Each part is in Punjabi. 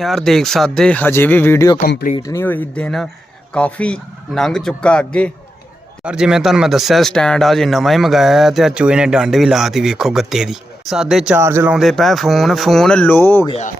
ਯਾਰ ਦੇਖ ਸਕਦੇ, ਹਜੇ ਵੀ ਵੀਡੀਓ ਕੰਪਲੀਟ ਨਹੀਂ ਹੋਈ, ਦਿਨ ਕਾਫੀ ਲੰਘ ਚੁੱਕਾ ਅੱਗੇ। ਯਾਰ ਜਿਵੇਂ ਤੁਹਾਨੂੰ ਮੈਂ ਦੱਸਿਆ ਸਟੈਂਡ ਆ ਜੇ ਨਵਾਂ ਹੀ ਮੰਗਾਇਆ ਤੇ ਆ ਚੂਹੇ ਨੇ ਡੰਡ ਵੀ ਲਾਤੀ ਵੇਖੋ ਗੱਤੇ ਦੀ। ਸਾਦੇ ਚਾਰਜ ਲਾਉਂਦੇ ਪਏ ਫੋਨ ਫੋਨ ਲੋ ਹੋ ਗਿਆ।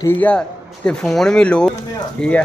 ਠੀਕ ਆ, ਤੇ ਫੋਨ ਵੀ ਲੋ ਠੀਕ ਆ।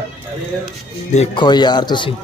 ਦੇਖੋ ਯਾਰ ਤੁਸੀਂ।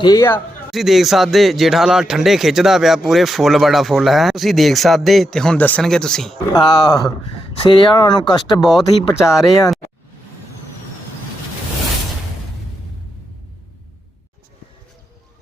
ਠੀਕ ਆ, ਤੁਸੀਂ ਦੇਖ ਸਕਦੇ, ਜੇਠਾ ਲਾਲ ਠੰਡੇ ਖਿੱਚਦਾ ਪਿਆ, ਪੂਰੇ ਫੁੱਲ ਬੜਾ ਫੁੱਲ ਹੈ। ਤੁਸੀਂ ਦੇਖ ਸਕਦੇ, ਤੇ ਹੁਣ ਦੱਸਣਗੇ ਤੁਸੀਂ। ਆਹ ਸਿਰਿਆ ਨੂੰ ਕਸ਼ਟ ਬਹੁਤ ਹੀ ਪਚਾ ਰਹੇ ਆ।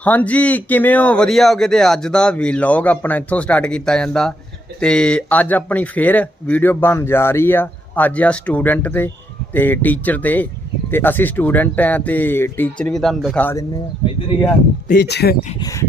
ਹਾਂਜੀ ਕਿਵੇਂ ਹੋ? ਵਧੀਆ ਹੋਗੇ ਤੇ ਅੱਜ ਦਾ ਵਲੌਗ ਆਪਣਾ ਇੱਥੋਂ ਸਟਾਰਟ ਕੀਤਾ ਜਾਂਦਾ। ਤੇ ਅੱਜ ਆਪਣੀ ਫੇਰ ਵੀਡੀਓ ਬਣ ਜਾ ਰਹੀ ਆ। ਅੱਜ ਆ ਸਟੂਡੈਂਟ ਤੇ ਤੇ ਟੀਚਰ ਤੇ। ਤੇ ਅਸੀਂ ਸਟੂਡੈਂਟ ਆ ਤੇ ਟੀਚਰ ਵੀ ਤੁਹਾਨੂੰ ਦਿਖਾ ਦਿੰਨੇ ਆ। ਠੀਕ ਆ। ਟੀਚਰ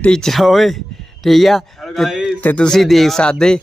ਟੀਚਰ ਹੋਏ ਠੀਕ ਆ? ਤੇ- ਤੇ ਤੁਸੀਂ ਦੇਖ ਸਕਦੇ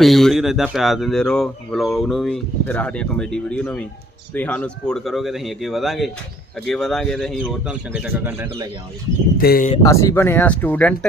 ਵੀ ਵੀਡੀਓ ਨੂੰ ਇਦਾਂ ਪਿਆਰ ਦਿੰਦੇ ਰਹੋ ਵਲੌਗ ਨੂੰ ਵੀ ਫਿਰ ਸਾਡੀਆਂ ਕਮੇਡੀ ਵੀਡੀਓ ਨੂੰ ਵੀ। ਤੁਸੀਂ ਸਾਨੂੰ ਸਪੋਰਟ ਕਰੋਗੇ ਤੇ ਅਸੀਂ ਅੱਗੇ ਵਧਾਂਗੇ। ਅੱਗੇ ਵਧਾਂਗੇ ਤੇ ਅਸੀਂ ਹੋਰ ਤੁਹਾਨੂੰ ਚੰਗੇ ਚੰਗਾ ਕੰਟੈਂਟ ਲੈ ਕੇ ਆਵਾਂਗੇ। ਤੇ ਅਸੀਂ ਬਣੇ ਆ ਸਟੂਡੈਂਟ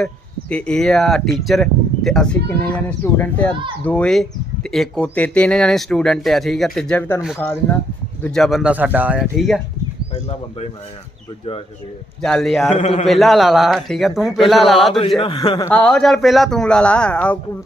ਤੇ ਇਹ ਆ ਟੀਚਰ ਤੇ ਅਸੀਂ ਕਿੰਨੇ ਜਣੇ ਸਟੂਡੈਂਟ ਆ? ਦੋ ਇਹ ਤੇ ਇੱਕ ਉਹ ਤੇ ਤਿੰਨ ਜਣੇ ਸਟੂਡੈਂਟ ਆ ਠੀਕ ਆ? ਤੀਜਾ ਵੀ ਤੁਹਾਨੂੰ ਵਿਖਾ ਦਿੰਦਾ ਦੂਜਾ ਬੰਦਾ ਸਾਡਾ ਆਇਆ ਠੀਕ ਆ? ਪਹਿਲਾ ਬੰਦਾ ਹੀ ਮੈਂ ਆ ਦੂਜਾ ਚੱਲ ਯਾਰ ਤੂੰ ਪਹਿਲਾਂ ਲਾ ਲਾ ਠੀਕ ਆ? ਤੂੰ ਪਹਿਲਾਂ ਲਾ ਲਾ ਦੂਜੇ। ਆਹੋ ਚੱਲ ਪਹਿਲਾਂ ਤੂੰ ਲਾ ਲਾ।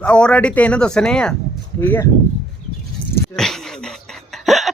ਆਲਰੇਡੀ ਤਿੰਨ ਦੱਸਣੇ ਆ ਠੀਕ ਆ?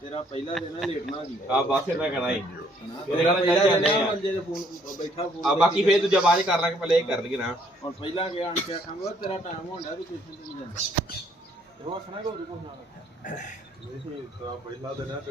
ਤੇਰਾ ਪਹਿਲਾ ਦਿਨ ਲੇਟ ਨਾ ਕੀ ਆ ਬਸ ਇਹਨਾਂ ਕਹਿਣਾ ਹੀ ਇਹਦੇ ਨਾਲ ਚੱਲ ਜਾਂਦੇ ਆ। ਜੇ ਫੋਨ ਬੈਠਾ ਫੋਨ ਆ ਬਾਕੀ ਫੇਰ ਦੂਜਾ ਬਾਅਦ ਕਰ ਲਾਂਗੇ ਪਹਿਲੇ ਇਹ ਕਰ ਲਈਏ ਨਾ। ਹੁਣ ਪਹਿਲਾਂ ਗਿਆ ਆਣ ਕੇ ਆਖਾਂਗਾ ਤੇਰਾ ਟਾਈਮ ਹੋਣ ਡਿਆ ਵੀ ਟਿਊਸ਼ਨ ਤੇ ਨਹੀਂ ਜਾਂਦਾ। ਉਹ ਆਖਣਾ ਕੋ ਰੁਕੋ ਨਾ ਨਹੀਂ ਤਾਂ ਪਹਿਲਾ ਦਿਨ ਹੈ ਉਹ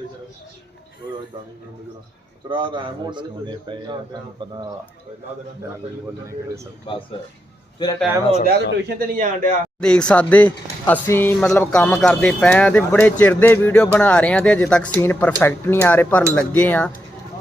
ਤੇਰਾ ਟਾਈਮ ਹੋਣ ਡਿਆ ਪਏ ਤੁਹਾਨੂੰ ਪਤਾ ਪਹਿਲਾ ਦਿਨ ਹੈ ਬੋਲਣੇ ਕਿਹੜੇ ਸਭ ਬਸ। ਤੇਰਾ ਟਾਈਮ ਹੋਣ ਡਿਆ ਤੇ ਟਿਊਸ਼ਨ ਤੇ ਨਹੀਂ ਜਾਣ ਡਿਆ। ਦੇਖ ਸਕਦੇ, ਅਸੀਂ ਮਤਲਬ ਕੰਮ ਕਰਦੇ ਪਏ ਆ ਤੇ ਬੜੇ ਚਿਰ ਦੇ ਵੀਡੀਓ ਬਣਾ ਰਹੇ ਆ ਤੇ ਅਜੇ ਤੱਕ ਸੀਨ ਪਰਫੈਕਟ ਨਹੀਂ ਆ ਰਹੇ, ਪਰ ਲੱਗੇ ਆ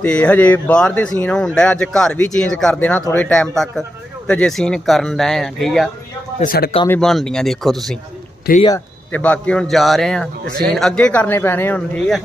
ਤੇ ਹਜੇ ਬਾਹਰ ਦੇ ਸੀਨ ਹੁੰਦਾ ਅੱਜ ਘਰ ਵੀ ਚੇਂਜ ਕਰ ਦੇਣਾ ਥੋੜੇ ਟਾਈਮ ਤੱਕ ਤੇ ਜੇ ਸੀਨ ਕਰਨ ਡਏ ਆ ਠੀਕ ਆ? ਤੇ ਸੜਕਾਂ ਵੀ ਬਣਦੀਆਂ ਦੇਖੋ ਤੁਸੀਂ, ਠੀਕ ਆ? ਤੇ ਬਾਕੀ ਹੁਣ ਜਾ ਰਹੇ ਆ ਤੇ ਸੀਨ ਅੱਗੇ ਕਰਨੇ ਪੈਣੇ ਹੁਣ, ਠੀਕ ਆ?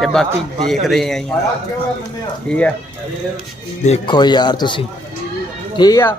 ਤੇ ਬਾਕੀ ਦੇਖਦੇ ਆ ਯਾਰ ਠੀਕ ਆ? ਦੇਖੋ ਯਾਰ ਤੁਸੀਂ, ਠੀਕ ਆ?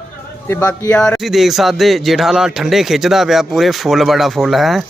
ਤੇ ਬਾਕੀ ਯਾਰ ਤੁਸੀਂ ਦੇਖ ਸਕਦੇ ਜੇਠਾ ਲਾਲ ਠੰਡੇ ਖਿੱਚਦਾ ਪਿਆ ਪੂਰੇ ਫੁੱਲ ਬੜਾ ਫੁੱਲ ਹੈ।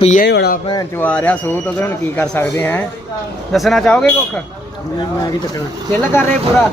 ਪੀਆ ਹੀ ਬੜਾ ਭੈਣ ਚੋ ਆ ਰਿਹਾ ਸੋ ਤਾਂ ਹੁਣ ਕੀ ਕਰ ਸਕਦੇ ਹੈ। ਦੱਸਣਾ ਚਾਹੋਗੇ ਕੁੱਖ? ਮੈਂ ਕੀ ਦੱਸਣਾ। ਚਿੱਲ ਕਰ ਰਹੇ ਪੂਰਾ?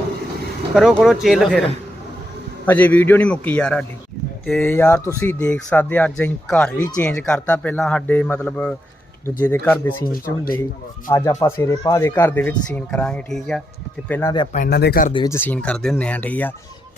ਕਰੋ ਕਰੋ ਚਿੱਲ ਫਿਰ। ਹਜੇ ਵੀਡੀਓ ਨਹੀਂ ਮੁੱਕੀ ਯਾਰ ਸਾਡੀ। ਤੇ ਯਾਰ ਤੁਸੀਂ ਦੇਖ ਸਕਦੇ ਅੱਜ ਅਸੀਂ ਘਰ ਵੀ ਚੇਂਜ ਕਰਤਾ। ਪਹਿਲਾਂ ਸਾਡੇ ਮਤਲਬ ਦੂਜੇ ਦੇ ਘਰ ਦੇ ਸੀਨ ਚ ਹੁੰਦੇ ਸੀ। ਅੱਜ ਆਪਾਂ ਸੇਰੇ ਭਾ ਦੇ ਘਰ ਦੇ ਵਿੱਚ ਸੀਨ ਕਰਾਂਗੇ ਠੀਕ ਆ। ਤੇ ਪਹਿਲਾਂ ਤੇ ਆਪਾਂ ਇਹਨਾਂ ਦੇ ਘਰ ਦੇ ਵਿੱਚ ਸੀਨ ਕਰਦੇ ਹੁੰਨੇ ਆ ਠੀਕ ਆ।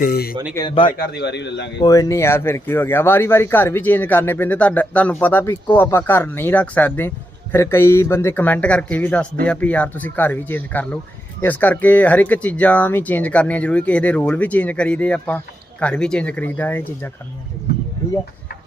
ਤੇ ਕੋਈ ਨਹੀਂ ਬਾ- ਕਹਿੰਦੇ ਘਰ ਦੀ ਵਾਰੀ ਵੀ ਲੈ ਲਾਂਗੇ। ਕੋਈ ਨਹੀਂ ਯਾਰ ਫਿਰ ਕੀ ਹੋ ਗਿਆ? ਵਾਰੀ ਵਾਰੀ ਘਰ ਵੀ ਚੇਂਜ ਕਰਨੇ ਪੈਂਦੇ। ਤੁਹਾਨੂੰ ਪਤਾ ਵੀ ਇੱਕੋ ਆਪਾਂ ਘਰ ਨਹੀਂ ਰੱਖ ਸਕਦੇ। ਫਿਰ ਕਈ ਬੰਦੇ ਕਮੈਂਟ ਕਰਕੇ ਵੀ ਦੱਸਦੇ ਆ ਵੀ ਯਾਰ ਤੁਸੀਂ ਘਰ ਵੀ ਚੇਂਜ ਕਰ ਲਓ। ਇਸ ਕਰਕੇ ਹਰ ਇੱਕ ਚੀਜ਼ਾਂ ਵੀ ਚੇਂਜ ਕਰਨੀਆਂ ਜ਼ਰੂਰੀ ਕਿਸੇ ਦੇ ਰੂਲ ਵੀ ਚੇਂਜ ਕਰੀਦੇ ਆਪਾਂ। ਘਰ ਵੀ ਚੇਂਜ ਕਰੀਦਾ ਇਹ ਚੀਜ਼ਾਂ ਕਰਨੀਆਂ ਚਾਹੀਦੀਆਂ ਠੀਕ ਆ?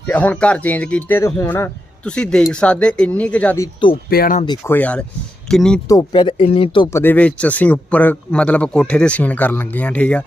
ਤੇ ਹੁਣ ਘਰ ਚੇਂਜ ਕੀਤੇ ਤੇ ਹੁਣ ਤੁਸੀਂ ਦੇਖ ਸਕਦੇ ਇੰਨੀ ਕੁ ਜ਼ਿਆਦੀ ਧੁੱਪ ਆ ਨਾ ਦੇਖੋ ਯਾਰ ਕਿੰਨੀ ਧੁੱਪ ਹੈ ਤੇ ਇੰਨੀ ਧੁੱਪ ਦੇ ਵਿੱਚ ਅਸੀਂ ਉੱਪਰ ਮਤਲਬ ਕੋਠੇ ਤੇ ਸੀਨ ਕਰਨ ਲੱਗੇ ਆ ਠੀਕ ਆ?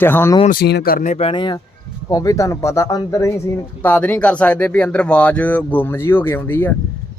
ਤੇ ਸਾਨੂੰ ਹੁਣ ਸੀਨ ਕਰਨੇ ਪੈਣੇ ਆ। ਕਿਉਂਕਿ ਤੁਹਾਨੂੰ ਪਤਾ ਅੰਦਰ ਹੀ ਸੀਨ ਤਦ ਨਹੀਂ ਕਰ ਸਕਦੇ ਵੀ ਅੰਦਰ ਆਵਾਜ਼ ਗੁੰਮ ਜੀ ਹੋ ਕੇ ਆਉਂਦੀ ਆ।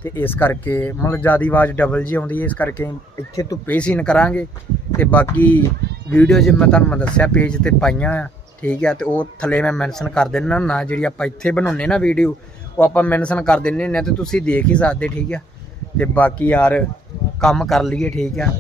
ਤੇ ਇਸ ਕਰਕੇ ਮਤਲਬ ਜਿਆਦੀ ਆਵਾਜ਼ ਡਬਲ ਜੀ ਆਉਂਦੀ ਹੈ ਇਸ ਕਰਕੇ ਇੱਥੇ ਧੁੱਪੇ ਸੀਨ ਕਰਾਂਗੇ। ਤੇ ਬਾਕੀ ਵੀਡੀਓ ਜੇ ਮੈਂ ਤੁਹਾਨੂੰ ਮੈਂ ਦੱਸਿਆ ਪੇਜ ਤੇ ਪਾਈਆਂ ਆ, ਠੀਕ ਆ, ਤੇ ਉਹ ਥੱਲੇ ਮੈਂ ਮੈਂਸ਼ਨ ਕਰ ਦਿੰਦਾ ਨਾ, ਜਿਹੜੀ ਆਪਾਂ ਇੱਥੇ ਬਣਾਉਨੇ ਨਾ ਵੀਡੀਓ ਉਹ ਆਪਾਂ ਮੈਂਸ਼ਨ ਕਰ ਦਿੰਨੇ ਹੁੰਦੇ ਆ ਤੇ ਤੁਸੀਂ ਦੇਖ ਹੀ ਸਕਦੇ, ਠੀਕ ਆ। ਤੇ ਬਾਕੀ ਯਾਰ ਕੰਮ ਕਰ ਲਈਏ, ਠੀਕ ਆ।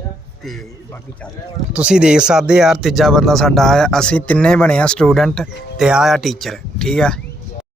ਤੇ ਬਾਕੀ ਚੱਲ ਤੁਸੀਂ ਦੇਖ ਸਕਦੇ ਯਾਰ, ਤੀਜਾ ਬੰਦਾ ਸਾਡਾ ਆਇਆ। ਅਸੀਂ ਤਿੰਨੇ ਬਣੇ ਆ ਸਟੂਡੈਂਟ ਤੇ ਆ ਆ ਟੀਚਰ ਠੀਕ ਆ?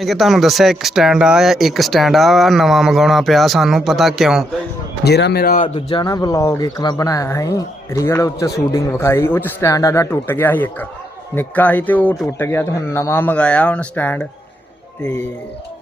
ਕਿ ਤੁਹਾਨੂੰ ਦੱਸਿਆ, ਇੱਕ ਸਟੈਂਡ ਆ ਆ ਇੱਕ ਸਟੈਂਡ ਆ ਨਵਾਂ ਮੰਗਾਉਣਾ ਪਿਆ ਸਾਨੂੰ, ਪਤਾ ਕਿਉਂ? ਜਿਹੜਾ ਮੇਰਾ ਦੂਜਾ ਨਾ ਵਲੌਗ ਇੱਕ ਮੈਂ ਬਣਾਇਆ ਸੀ ਰੀਅਲ ਉੱਚ ਸ਼ੂਟਿੰਗ ਵਿਖਾਈ, ਉਹ ਚ ਸਟੈਂਡ ਆਡਾ ਟੁੱਟ ਗਿਆ ਸੀ ਇੱਕ। ਨਿੱਕਾ ਸੀ ਤੇ ਉਹ ਟੁੱਟ ਗਿਆ ਤੇ ਹੁਣ ਨਵਾਂ ਮੰਗਾਇਆ ਹੁਣ ਸਟੈਂਡ ਤੇ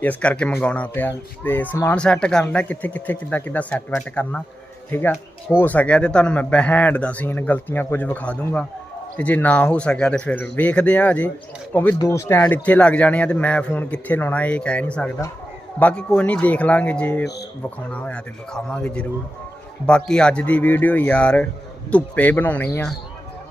ਇਸ ਕਰਕੇ ਮੰਗਾਉਣਾ ਪਿਆ। ਤੇ ਸਮਾਨ ਸੈੱਟ ਕਰਨ ਦਾ ਕਿੱਥੇ ਕਿੱਥੇ ਕਿੱਦਾਂ ਕਿੱਦਾਂ ਸੈੱਟ ਵੈਟ ਕਰਨਾ ਠੀਕ ਆ? ਹੋ ਸਕਿਆ ਤੇ ਤੁਹਾਨੂੰ ਮੈਂ ਬਹਿੰਡ ਦਾ ਸੀਨ ਗਲਤੀਆਂ ਕੁਝ ਵਿਖਾ ਦੂੰਗਾ। ਤੇ ਜੇ ਨਾ ਹੋ ਸਕਿਆ ਤੇ ਫਿਰ ਵੇਖਦੇ ਆ ਅਜੇ ਕਿਉਂਕਿ ਦੋ ਸਟੈਂਡ ਇੱਥੇ ਲੱਗ ਜਾਣੇ ਆ ਤੇ ਮੈਂ ਫੋਨ ਕਿੱਥੇ ਲਾਉਣਾ ਇਹ ਕਹਿ ਨਹੀਂ ਸਕਦਾ। ਬਾਕੀ ਕੋਈ ਨਹੀਂ, ਦੇਖ ਲਾਂਗੇ ਜੇ ਵਿਖਾਉਣਾ ਹੋਇਆ ਤੇ ਵਿਖਾਵਾਂਗੇ ਜ਼ਰੂਰ। ਬਾਕੀ ਅੱਜ ਦੀ ਵੀਡੀਓ ਯਾਰ ਧੁੱਪੇ ਬਣਾਉਣੀ ਆ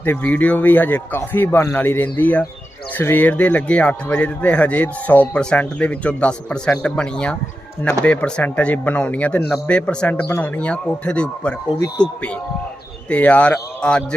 ਤੇ ਵੀਡੀਓ ਵੀ ਹਜੇ ਕਾਫੀ ਬਣਨ ਵਾਲੀ ਰਹਿੰਦੀ ਆ। ਸਵੇਰ ਦੇ ਲੱਗੇ 8 ਵਜੇ ਦੇ ਤੇ ਹਜੇ 100% ਦੇ ਵਿੱਚੋਂ 10% ਆ 90% ਅਜੇ ਬਣਾਉਣੀ ਬਣਾਉਣੀਆਂ ਤੇ 90% ਆ ਕੋਠੇ ਦੇ ਉੱਪਰ, ਉਹ ਵੀ ਧੁੱਪੇ। ਤੇ ਯਾਰ, ਅੱਜ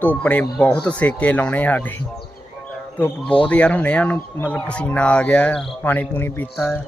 ਧੁੱਪ ਨੇ ਬਹੁਤ ਸੇਕੇ ਲਾਉਣੇ ਸਾਡੇ। ਧੁੱਪ ਬਹੁਤ ਯਾਰ ਹੁੰਨੇ ਆ ਨੂੰ ਮਤਲਬ ਪਸੀਨਾ ਆ ਗਿਆ, ਪਾਣੀ ਪੂਣੀ ਪੀਤਾ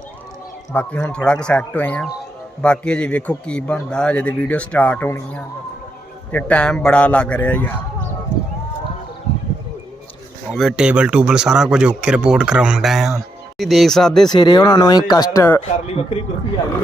ਬਾਕੀ ਹੁਣ ਥੋੜਾ ਕੁ ਸੈੱਟ ਹੋਏ ਆ। ਬਾਕੀ ਅਜੇ ਵੇਖੋ ਕੀ ਬਣਦਾ, ਅਜੇ ਵੀਡੀਓ ਸਟਾਰਟ ਹੋਣੀ ਆ। ਤੇ ਟਾਈਮ ਬੜਾ ਲੱਗ ਰਿਹਾ ਯਾਰ। ਹੋਵੇ ਟੇਬਲ ਟੂਬਲ ਸਾਰਾ ਕੁਝ ਓਕੇ ਰਿਪੋਰਟ ਕਰਾਉਣ ਆ। ਤੁਸੀਂ ਦੇਖ ਸਕਦੇ ਸਿਰੇ ਉਹਨਾਂ ਨੂੰ ਇਹ ਕਸ਼ਟ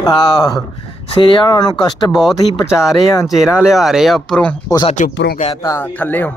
ਆਹ ਸਿਰੇ ਉਹਨਾਂ ਨੂੰ ਕਸ਼ਟ ਬਹੁਤ ਹੀ ਪਚਾ ਰਹੇ ਆ ਚਿਹਰਾ ਲਿਆ ਰਹੇ ਆ ਉੱਪਰੋਂ ਉਹ ਸੱਚ ਉੱਪਰੋਂ ਕਹਿਤਾ ਥੱਲੇੋਂ।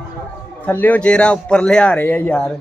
ਥੱਲੇੋਂ ਚਿਹਰਾ ਉੱਪਰ ਲਿਆ ਰਹੇ ਆ ਯਾਰ।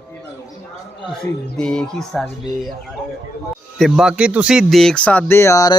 ਤੁਸੀਂ ਦੇਖ ਹੀ ਸਕਦੇ ਯਾਰ। ਤੇ ਬਾਕੀ ਤੁਸੀਂ ਦੇਖ ਸਕਦੇ ਯਾਰ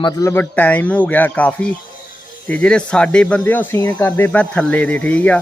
ਮਤਲਬ ਟਾਈਮ ਹੋ ਗਿਆ ਕਾਫੀ। ਤੇ ਜਿਹੜੇ ਸਾਡੇ ਬੰਦੇ ਉਹ ਸੀਨ ਕਰਦੇ ਪਏ ਥੱਲੇ ਦੇ ਠੀਕ ਆ?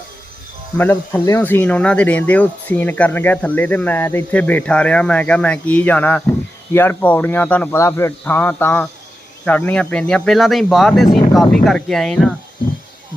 ਮਤਲਬ ਥੱਲੇੋਂ ਸੀਨ ਉਹਨਾਂ ਦੇ ਰਹਿੰਦੇ, ਉਹ ਸੀਨ ਕਰਨ ਗਏ ਥੱਲੇ ਤੇ ਮੈਂ ਤੇ ਇੱਥੇ ਬੈਠਾ ਰਿਹਾ, ਮੈਂ ਕਿਹਾ ਮੈਂ ਕੀ ਜਾਣਾ? ਯਾਰ ਪੌੜੀਆਂ ਤੁਹਾਨੂੰ ਪਤਾ ਫਿਰ ਥਾਂ ਤਾਂ ਚੜਨੀਆਂ ਪੈਂਦੀਆਂ। ਪਹਿਲਾਂ ਤਾਂ ਹੀ ਬਾਹਰ ਦੇ ਸੀਨ ਕਾਫੀ ਕਰਕੇ ਆਏ ਨਾ।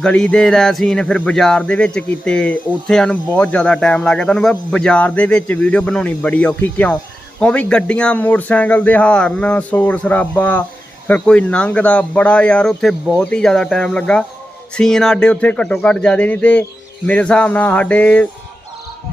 ਗਲੀ ਦੇ ਦਾ ਸੀਨ ਫਿਰ ਬਾਜ਼ਾਰ ਦੇ ਵਿੱਚ ਕੀਤੇ, ਉੱਥੇ ਸਾਨੂੰ ਬਹੁਤ ਜ਼ਿਆਦਾ ਟਾਈਮ ਲੱਗ ਗਿਆ। ਤੁਹਾਨੂੰ ਪਤਾ ਬਾਜ਼ਾਰ ਦੇ ਵਿੱਚ ਵੀਡੀਓ ਬਣਾਉਣੀ ਬੜੀ ਔਖੀ ਕਿਉਂ? ਉਹ ਵੀ ਗੱਡੀਆਂ, ਮੋਟਰਸਾਈਕਲ ਦੇ ਹਾਰਨ, ਸ਼ੋਰ ਸ਼ਰਾਬਾ, ਫਿਰ ਕੋਈ ਲੰਘਦਾ ਬੜਾ ਯਾਰ, ਉੱਥੇ ਬਹੁਤ ਹੀ ਜ਼ਿਆਦਾ ਟਾਈਮ ਲੱਗਾ। ਸੀਨ ਸਾਡੇ ਉੱਥੇ ਘੱਟੋ ਘੱਟ ਜ਼ਿਆਦਾ ਨਹੀਂ ਤੇ ਮੇਰੇ ਹਿਸਾਬ ਨਾਲ ਸਾਡੇ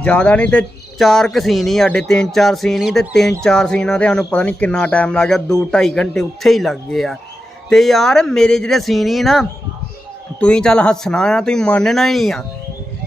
ਜ਼ਿਆਦਾ ਨਹੀਂ ਤੇ ਚਾਰ ਕੁ ਸੀਨ ਹੀ ਸਾਡੇ ਤਿੰਨ ਚਾਰ ਸੀਨ ਹੀ ਤੇ ਤਿੰਨ ਚਾਰ ਸੀਨਾਂ ਤੇ ਸਾਨੂੰ ਪਤਾ ਨਹੀਂ ਕਿੰਨਾ ਟਾਈਮ ਲੱਗ ਗਿਆ 2 2.5 ਘੰਟੇ ਉੱਥੇ ਹੀ ਲੱਗ ਗਏ ਆ। ਤੇ ਯਾਰ ਮੇਰੇ ਜਿਹੜੇ ਸੀਨ ਹੀ ਨਾ, ਤੁਸੀਂ ਚੱਲ ਹੱਸਣਾ ਆ, ਤੁਸੀਂ ਮੰਨਣਾ ਹੀ ਨਹੀਂ ਆ।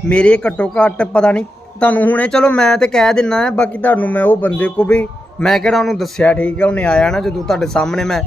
ਮੇਰੇ ਘੱਟੋ ਘੱਟ ਪਤਾ ਨਹੀਂ, ਤੁਹਾਨੂੰ ਹੁਣੇ ਚਲੋ ਮੈਂ ਤੇ ਕਹਿ ਦਿੰਨਾ ਬਾਕੀ ਤੁਹਾਨੂੰ ਮੈਂ ਉਹ ਬੰਦੇ ਕੋ ਵੀ ਮੈਂ ਕਿਹੜਾ ਉਹਨੂੰ ਦੱਸਿਆ, ਠੀਕ ਹੈ ਉਹਨੇ ਆਇਆ ਨਾ ਜਦੋਂ ਤੁਹਾਡੇ ਸਾਹਮਣੇ ਮੈਂ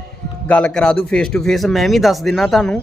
ਗੱਲ ਕਰਾ ਦੂੰ ਫੇਸ ਟੂ ਫੇਸ ਮੈਂ ਵੀ ਦੱਸ ਦਿੰਨਾ ਤੁਹਾਨੂੰ।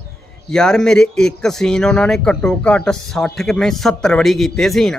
ਯਾਰ ਮੇਰੇ ਇੱਕ ਸੀਨ ਉਹਨਾਂ ਨੇ ਘੱਟੋ ਘੱਟ 60 ਕਿ ਮੈਂ 70 ਵਾਰੀ ਕੀਤੇ ਸੀਨ।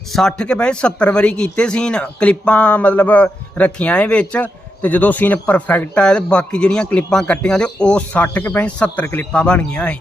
60 ਕੇ ਭਾਈ 70 ਵਾਰੀ ਕੀਤੇ ਸੀਨ। ਕਲਿੱਪਾਂ ਮਤਲਬ ਰੱਖੀਆਂ ਇਹ ਵਿੱਚ ਤੇ ਜਦੋਂ ਸੀਨ ਪਰਫੈਕਟ ਆਇਆ ਤੇ ਬਾਕੀ ਜਿਹੜੀਆਂ ਕਲਿੱਪਾਂ ਕੱਟੀਆਂ ਤੇ ਉਹ 60 ਕੇ ਭਾਈ 70 ਕਲਿੱਪਾਂ ਬਣ ਗਈਆਂ ਸੀ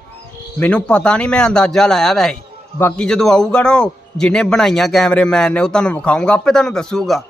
ਮੈਨੂੰ ਪਤਾ ਨਹੀਂ ਮੈਂ ਅੰਦਾਜ਼ਾ ਲਾਇਆ ਵੈਸੇ ਬਾਕੀ ਜਦੋਂ ਆਊਗਾ ਨਾ ਜਿਹਨੇ ਬਣਾਈਆਂ ਕੈਮਰੇਮੈਨ ਨੇ ਉਹ ਤੁਹਾਨੂੰ ਵਿਖਾਊਂਗਾ, ਆਪੇ ਤੁਹਾਨੂੰ ਦੱਸੂਗਾ।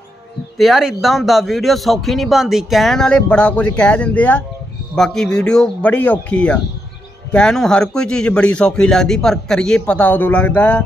ਤੇ ਯਾਰ ਇਦਾਂ ਹੁੰਦਾ, ਵੀਡੀਓ ਸੌਖੀ ਨਹੀਂ ਬਣਦੀ, ਕਹਿਣ ਵਾਲੇ ਬੜਾ ਕੁਝ ਕਹਿ ਦਿੰਦੇ ਆ। ਬਾਕੀ ਵੀਡੀਓ ਬੜੀ ਔਖੀ ਆ। ਕਹਿਣ ਨੂੰ ਹਰ ਕੋਈ ਚੀਜ਼ ਬੜੀ ਸੌਖੀ ਲੱਗਦੀ, ਪਰ ਕਰੀਏ ਪਤਾ ਉਦੋਂ ਲੱਗਦਾ।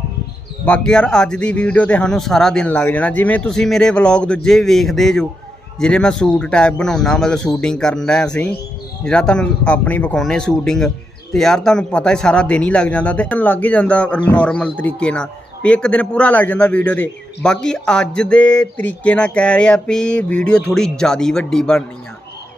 ਬਾਕੀ ਯਾਰ, ਅੱਜ ਦੀ ਵੀਡੀਓ ਤੇ ਸਾਨੂੰ ਸਾਰਾ ਦਿਨ ਲੱਗ ਜਾਣਾ। ਜਿਵੇਂ ਤੁਸੀਂ ਮੇਰੇ ਵਲੌਗ ਦੂਜੇ ਵੀ ਵੇਖਦੇ ਜੋ, ਜਿਹੜੇ ਮੈਂ ਸੂਟ ਟਾਈਪ ਬਣਾਉਣਾ ਮਤਲਬ ਸ਼ੂਟਿੰਗ ਕਰਨ ਦਾ ਅਸੀਂ, ਜਿਹੜਾ ਤੁਹਾਨੂੰ ਆਪਣੀ ਵਿਖਾਉਨੇ ਸ਼ੂਟਿੰਗ ਤੇ ਯਾਰ ਤੁਹਾਨੂੰ ਪਤਾ ਹੀ ਸਾਰਾ ਦਿਨ ਹੀ ਲੱਗ ਜਾਂਦਾ ਤੇ ਲੱਗ ਹੀ ਜਾਂਦਾ ਨਾਰਮਲ ਤਰੀਕੇ ਨਾਲ, ਵੀ ਇੱਕ ਦਿਨ ਪੂਰਾ ਲੱਗ ਜਾਂਦਾ ਵੀਡੀਓ ਤੇ। ਬਾਕੀ ਅੱਜ ਦੇ ਤਰੀਕੇ ਨਾਲ ਕਹਿ ਰਿਹਾ ਵੀ ਵੀਡੀਓ ਥੋੜੀ ਜ਼ਿਆਦੀ ਵੱਡੀ ਬਣਨੀ ਆ,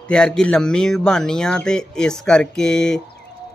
ਤੇ ਯਾਰ ਕਿ ਲੰਮੀ ਵੀ ਬਣਨੀ ਆ, ਤੇ ਇਸ ਕਰਕੇ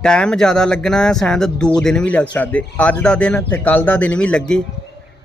ਟਾਈਮ ਜ਼ਿਆਦਾ ਲੱਗਣਾ ਹੈ, ਸ਼ਾਇਦ 2 ਦਿਨ ਵੀ ਲੱਗ ਸਕਦੇ। ਅੱਜ ਦਾ ਦਿਨ ਤੇ ਕੱਲ ਦਾ ਦਿਨ ਵੀ ਲੱਗੇ।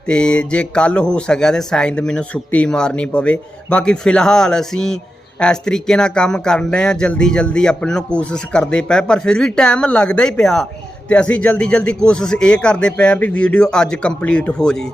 ਤੇ ਜੇ ਕੱਲ ਹੋ ਸਕਿਆ ਤੇ ਸ਼ਾਇਦ ਮੈਨੂੰ ਛੁੱਟੀ ਮਾਰਨੀ ਪਵੇ। ਬਾਕੀ ਫਿਲਹਾਲ ਅਸੀਂ ਇਸ ਤਰੀਕੇ ਨਾਲ ਕੰਮ ਕਰਨ ਰਹੇ ਆ ਜਲਦੀ ਜਲਦੀ ਆਪਣੇ ਨੂੰ ਕੋਸ਼ਿਸ਼ ਕਰਦੇ ਪਏ, ਪਰ ਫਿਰ ਵੀ ਟਾਈਮ ਲੱਗਦਾ ਹੀ ਪਿਆ। ਤੇ ਅਸੀਂ ਜਲਦੀ ਜਲਦੀ ਕੋਸ਼ਿਸ਼ ਇਹ ਕਰਦੇ ਪਏ ਆ ਵੀ ਵੀਡੀਓ ਅੱਜ ਕੰਪਲੀਟ ਹੋ ਜੇ।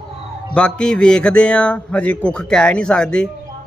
ਬਾਕੀ ਵੇਖਦੇ ਆ ਹਜੇ ਕੁੱਖ ਕਹਿ ਨਹੀਂ ਸਕਦੇ।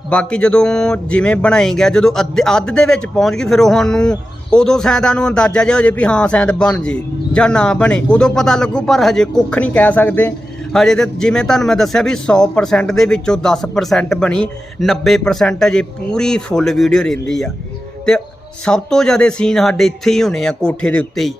ਬਾਕੀ ਜਦੋਂ ਜਿਵੇਂ ਬਣਾਈ ਗਿਆ, ਜਦੋਂ ਅੱਧ ਅੱਧ ਦੇ ਵਿੱਚ ਪਹੁੰਚ ਗਈ, ਫਿਰ ਉਹ ਸਾਨੂੰ ਉਦੋਂ ਸ਼ਾਇਦ ਨੂੰ ਅੰਦਾਜ਼ਾ ਜਿਹਾ ਹੋ ਜੇ ਵੀ ਹਾਂ ਸ਼ਾਇਦ ਬਣ ਜੇ ਜਾਂ ਨਾ ਬਣੇ। ਉਦੋਂ ਪਤਾ ਲੱਗੂ, ਪਰ ਹਜੇ ਕੁੱਖ ਨਹੀਂ ਕਹਿ ਸਕਦੇ। ਹਜੇ ਤੇ ਜਿਵੇਂ ਤੁਹਾਨੂੰ ਮੈਂ ਦੱਸਿਆ ਵੀ 100% ਦੇ ਵਿੱਚੋਂ 10% ਬਣੀ 90% ਹਜੇ ਪੂਰੀ ਫੁੱਲ ਵੀਡੀਓ ਰਹਿੰਦੀ ਆ। ਤੇ ਸਭ ਤੋਂ ਜ਼ਿਆਦਾ ਸੀਨ ਸਾਡੇ ਇੱਥੇ ਹੀ ਹੋਣੇ ਆ, ਕੋਠੇ ਦੇ ਉੱਤੇ ਹੀ।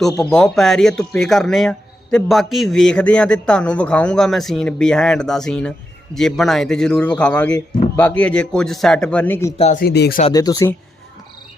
ਧੁੱਪ ਬਹੁਤ ਪੈ ਰਹੀ ਆ, ਧੁੱਪੇ ਕਰਨੇ ਆ। ਤੇ ਬਾਕੀ ਵੇਖਦੇ ਆ ਤੇ ਤੁਹਾਨੂੰ ਵਿਖਾਉਂਗਾ ਮੈਂ ਸੀਨ ਬਿਹਾਈਂਡ ਦਾ ਸੀਨ ਜੇ ਬਣਾਏ ਤੇ ਜ਼ਰੂਰ ਵਿਖਾਵਾਂਗੇ। ਬਾਕੀ ਅਜੇ ਕੁਝ ਸੈਟਅਪ ਨਹੀਂ ਕੀਤਾ ਅਸੀਂ, ਦੇਖ ਸਕਦੇ ਤੁਸੀਂ।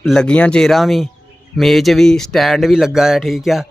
ਲੱਗੀਆਂ ਚੇਰਾਂ ਵੀ, ਮੇਜ਼ ਵੀ ਸਟੈਂਡ ਵੀ ਲੱਗਾ ਹੈ ਠੀਕ ਆ।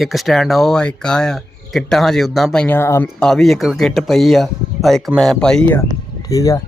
ਇੱਕ ਸਟੈਂਡ ਆ, ਉਹ ਆ, ਇੱਕ ਆ ਆ। ਕਿੱਟਾਂ ਹਜੇ ਉਦਾਂ ਪਈਆਂ, ਆ- ਆ ਵੀ ਇੱਕ ਕਿੱਟ ਪਈ ਆ ਆ ਇੱਕ ਮੈਂ ਪਾਈ ਆ, ਠੀਕ ਆ।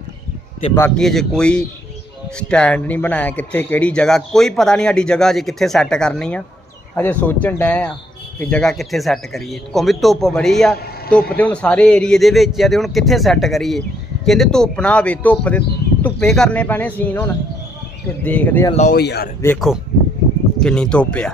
ਤੇ ਬਾਕੀ ਅਜੇ ਕੋਈ ਸਟੈਂਡ ਨਹੀਂ ਬਣਾਇਆ ਕਿੱਥੇ, ਕਿਹੜੀ ਜਗ੍ਹਾ, ਕੋਈ ਪਤਾ ਨਹੀਂ ਸਾਡੀ ਜਗ੍ਹਾ ਅਜੇ ਕਿੱਥੇ ਸੈੱਟ ਕਰਨੀ ਆ। ਅਜੇ ਸੋਚਣ ਡਏ ਆ। ਵੀ ਜਗ੍ਹਾ ਕਿੱਥੇ ਸੈੱਟ ਕਰੀਏ। ਕਿਉਂਕਿ ਧੁੱਪ ਬੜੀ ਆ, ਧੁੱਪ ਤੇ ਹੁਣ ਸਾਰੇ ਏਰੀਏ ਦੇ ਵਿੱਚ ਆ ਤੇ ਹੁਣ ਕਿੱਥੇ ਸੈੱਟ ਕਰੀਏ। ਕਹਿੰਦੇ ਧੁੱਪ ਨਾ ਹੋਵੇ ਧੁੱਪ ਦੇ ਧੁੱਪੇ ਕਰਨੇ ਪੈਣੇ ਸੀਨ ਹੁਣ। ਤੇ ਦੇਖਦੇ ਆ, ਲਓ ਯਾਰ, ਵੇਖੋ ਕਿੰਨੀ ਧੁੱਪ ਆ।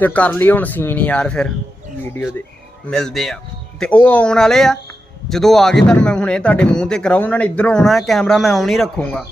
ਤੇ ਕਰ ਲਈ ਹੁਣ ਸੀਨ ਯਾਰ ਫਿਰ ਵੀਡੀਓ ਦੇ। ਮਿਲਦੇ ਆ। ਤੇ ਉਹ ਆਉਣ ਵਾਲੇ ਆ, ਜਦੋਂ ਆ ਗਏ ਤੁਹਾਨੂੰ ਮੈਂ ਹੁਣੇ ਤੁਹਾਡੇ ਮੂੰਹ ਤੇ ਕਰਾਉ ਉਹਨਾਂ ਨੇ ਇੱਧਰੋਂ ਆਉਣਾ ਕੈਮਰਾ ਮੈਂ ਆਉਣ ਹੀ ਰੱਖੂੰਗਾ।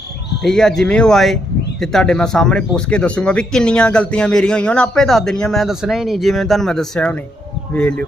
ਠੀਕ ਆ, ਜਿਵੇਂ ਉਹ ਆਏ ਤੇ ਤੁਹਾਡੇ ਮੈਂ ਸਾਹਮਣੇ ਪੁੱਛ ਕੇ ਦੱਸੂਗਾ ਵੀ ਕਿੰਨੀਆਂ ਗਲਤੀਆਂ ਮੇਰੀਆਂ ਹੋਈਆਂ। ਹੁਣ ਆਪੇ ਦੱਸ ਦੇਣੀਆਂ ਮੈਂ ਦੱਸਣਾ ਹੀ ਨਹੀਂ ਜਿਵੇਂ ਤੁਹਾਨੂੰ ਮੈਂ ਦੱਸਿਆ ਹੁਣੇ। ਵੇਖ ਲਿਓ।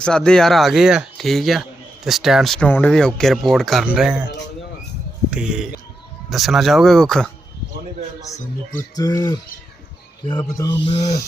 ਸਾਦੇ ਯਾਰ ਆ ਗਏ ਆ ਠੀਕ ਆ। ਤੇ ਸਟੈਂਡ ਸਟੂਡ ਵੀ ਓਕੇ ਰਿਪੋਰਟ ਕਰਨ ਰਹੇ ਆ। ਤੇ ਦੱਸਣਾ ਚਾਹੋਗੇ ਕੁਖ? ਸੰਨੀ ਕੀ ਬਤਾਉਂ ਮੈਂ?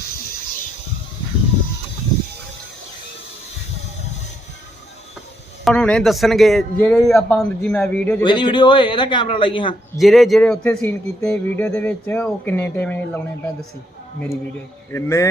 ਹੁਣੇ ਦੱਸਣਗੇ ਜਿਹੜੇ ਆਪਾਂ ਜੀ ਮੈਂ ਵੀਡੀਓ ਇਹਦੀ ਵੀਡੀਓ ਓਏ ਇਹਦਾ ਕੈਮਰਾ ਲਾਈਏ ਹਾਂ। ਜਿਹੜੇ ਜਿਹੜੇ ਉੱਥੇ ਸੀਨ ਕੀਤੇ ਵੀਡੀਓ ਦੇ ਵਿੱਚ ਉਹ ਕਿੰਨੇ ਟਾਈਮ ਲਾਉਣੇ ਪੈ ਦੱਸੀ ਮੇਰੀ ਵੀਡੀਓ ਇਹਨੇ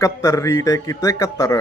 71 ਰੀਟੇਕ ਕੀਤੇ 71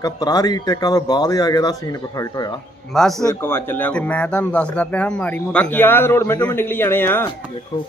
71 ਰੀਟੇਕਾਂ ਤੋਂ ਬਾਅਦ ਹੀ ਆ ਗਿਆ ਦਾ ਸੀਨ ਪਰਫੈਕਟ ਹੋਇਆ। ਬਸ ਇੱਕ ਵਾਰ ਚੱਲਿਆ ਤੇ ਮੈਂ ਤੁਹਾਨੂੰ ਦੱਸਦਾ ਪਿਆ ਮਾੜੀ ਮੋਟੀ ਬਾਕੀ ਆਹ ਰੋਡ ਮਿੰਟੋ ਮਿੰਟ ਨਿਕਲੀ ਜਾਣੇ ਆ। ਦੇਖੋ।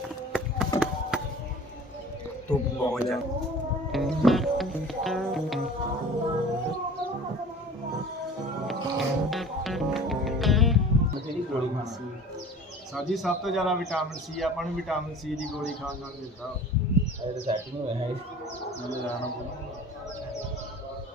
ਬਹੁਤ ਜ਼ਿਆਦਾ। ਸਾਜੀ ਸਭ ਤੋਂ ਜ਼ਿਆਦਾ ਵਿਟਾਮਿਨ ਸੀ ਆਪਾਂ ਨੂੰ ਵਿਟਾਮਿਨ ਸੀ ਦੀ ਗੋਲੀ ਖਾਣ ਨਾਲ ਮਿਲਦਾ। ਇਹ ਸੈੱਟ ਨਹੀਂ ਹੋਇਆ ਹੈ। ਨਾਲੇ ਰਾਣਾ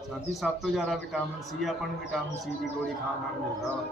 ਸਾਜੀ ਸਭ ਤੋਂ ਜ਼ਿਆਦਾ ਵਿਟਾਮਿਨ ਸੀ ਆਪਾਂ ਨੂੰ ਵਿਟਾਮਿਨ ਸੀ ਦੀ ਗੋਲੀ ਖਾਣ ਨਾਲ ਮਿਲਦਾ।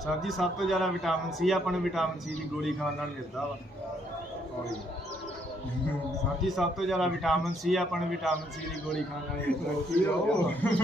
ਸਾਜੀ ਸਭ ਤੋਂ ਜ਼ਿਆਦਾ ਵਿਟਾਮਿਨ ਸੀ ਆਪਾਂ ਨੂੰ ਵਿਟਾਮਿਨ ਸੀ ਦੀ ਗੋਲੀ ਖਾਣ ਨਾਲ ਮਿਲਦਾ ਵਾ। ਸਾਜੀ ਸਭ ਤੋਂ ਜ਼ਿਆਦਾ ਵਿਟਾਮਿਨ ਸੀ ਆਪਾਂ ਨੂੰ ਵਿਟਾਮਿਨ ਸੀ ਦੀ ਗੋਲੀ ਖਾਣ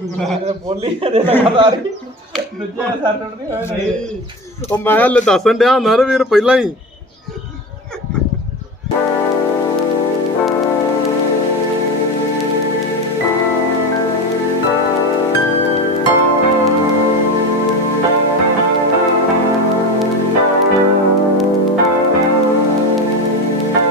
ਮਿਲਦਾ ਬੋਲੀ ਲਗਾਤਾਰ ਦੂਜੇ ਨਹੀਂ। ਉਹ ਮੈਂ ਹਲੇ ਦੱਸਣ ਡਿਆ ਹੁੰਦਾ ਨਾ ਵੀਰ ਪਹਿਲਾਂ ਹੀ।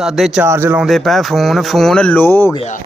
ਸਾਦੇ ਚਾਰਜ ਲਾਉਂਦੇ ਪਏ, ਫੋਨ ਫੋਨ ਲੋ ਹੋ ਗਿਆ।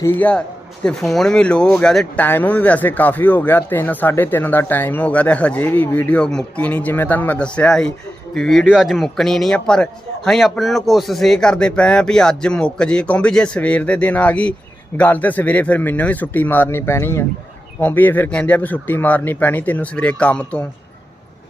ਠੀਕ ਆ? ਤੇ ਫੋਨ ਵੀ ਲੋ ਹੋ ਗਿਆ ਤੇ ਟਾਈਮ ਵੀ ਵੈਸੇ ਕਾਫੀ ਹੋ ਗਿਆ 3 3:30 ਦਾ ਟਾਈਮ ਹੋ ਗਿਆ ਤੇ ਹਜੇ ਵੀ ਵੀਡੀਓ ਮੁੱਕੀ ਨਹੀਂ। ਜਿਵੇਂ ਤੁਹਾਨੂੰ ਮੈਂ ਦੱਸਿਆ ਸੀ ਵੀ ਵੀਡੀਓ ਅੱਜ ਮੁੱਕਣੀ ਨਹੀਂ ਆ, ਪਰ ਅਸੀਂ ਆਪਣੇ ਨੂੰ ਕੋਸ਼ਿਸ਼ ਇਹ ਕਰਦੇ ਪਏ ਆ ਵੀ ਅੱਜ ਮੁੱਕ ਜੇ ਕਿਉਂਕਿ ਜੇ ਸਵੇਰ ਦੇ ਦਿਨ ਆ ਗਈ, ਗੱਲ ਤੇ ਸਵੇਰੇ ਫਿਰ ਮੈਨੂੰ ਵੀ ਛੁੱਟੀ ਮਾਰਨੀ ਪੈਣੀ ਆ। ਕਿਉਂਕਿ ਇਹ ਫਿਰ ਕਹਿੰਦੇ ਆ ਵੀ ਛੁੱਟੀ ਮਾਰਨੀ ਪੈਣੀ ਤੈਨੂੰ ਸਵੇਰੇ ਕੰਮ ਤੋਂ।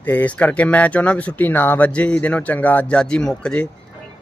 ਤੇ ਇਸ ਕਰਕੇ ਮੈਂ ਚਾਹੁੰਦਾ ਵੀ ਛੁੱਟੀ ਨਾ ਵੱਜੇ, ਇਹਦੇ ਨਾਲੋਂ ਚੰਗਾ ਅੱਜ ਅੱਜ ਹੀ ਮੁੱਕ ਜੇ।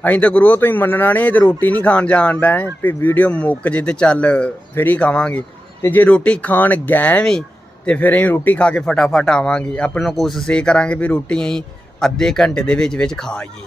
ਅਸੀਂ ਤਾਂ ਗੁਰੂ ਤੋਂ ਹੀ ਮੰਨਣਾ ਨਹੀਂ ਤੇ ਰੋਟੀ ਨਹੀਂ ਖਾਣ ਜਾਣ ਦਾ ਵੀ ਵੀਡੀਓ ਮੁੱਕ ਜੇ ਤੇ ਚੱਲ ਫਿਰ ਹੀ ਖਾਵਾਂਗੇ। ਤੇ ਜੇ ਰੋਟੀ ਖਾਣ ਗਏ ਵੀ ਤੇ ਫਿਰ ਅਸੀਂ ਰੋਟੀ ਖਾ ਕੇ ਫਟਾਫਟ ਆਵਾਂਗੇ। ਆਪਣੇ ਨੂੰ ਕੋਸ਼ਿਸ਼ ਇਹ ਕਰਾਂਗੇ ਵੀ ਰੋਟੀ ਅਸੀਂ ਅੱਧੇ ਘੰਟੇ ਦੇ ਵਿੱਚ ਵਿੱਚ ਖਾ ਆਈਏ।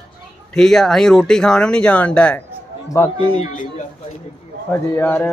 ਠੀਕ ਆ ਅਸੀਂ ਰੋਟੀ ਖਾਣ ਵੀ ਨਹੀਂ ਜਾਣ ਦਾ ਬਾਕੀ ਹਜੇ ਯਾਰ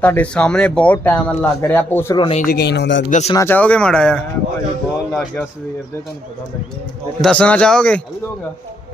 ਤੁਹਾਡੇ ਸਾਹਮਣੇ ਬਹੁਤ ਟਾਈਮ ਲੱਗ ਰਿਹਾ ਲੋ ਨਹੀਂ ਯਕੀਨ ਹੁੰਦਾ। ਦੱਸਣਾ ਚਾਹੋਗੇ ਮਾੜਾ ਆ ਭਾਈ ਬਹੁਤ ਲੱਗ ਗਿਆ ਸਵੇਰ ਦੇ ਤੁਹਾਨੂੰ ਪਤਾ ਲੱਗਿਆ ਦੱਸਣਾ ਚਾਹੋਗੇ?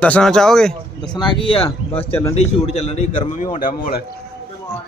ਦੱਸਣਾ ਚਾਹੋਗੇ? ਦੱਸਣਾ ਕੀ ਆ? ਬਸ ਚੱਲਣ ਦੀ ਸ਼ੂਟ ਚੱਲਣ ਦੀ ਗਰਮ ਵੀ ਹੋਣ ਡਿਆ ਮਾਹੌਲ।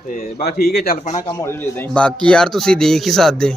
ਤੇ ਬਸ ਠੀਕ ਹੈ ਚੱਲ ਪੈਣਾ ਕੰਮ ਹੌਲੀ ਹੌਲੀ ਇਦਾਂ ਹੀ। ਬਾਕੀ ਯਾਰ ਤੁਸੀਂ ਦੇਖ ਹੀ ਸਕਦੇ।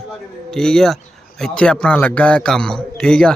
ਠੀਕ ਆ? ਇੱਥੇ ਆਪਣਾ ਲੱਗਾ ਹੈ ਕੰਮ ਠੀਕ ਆ?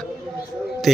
ਤੇ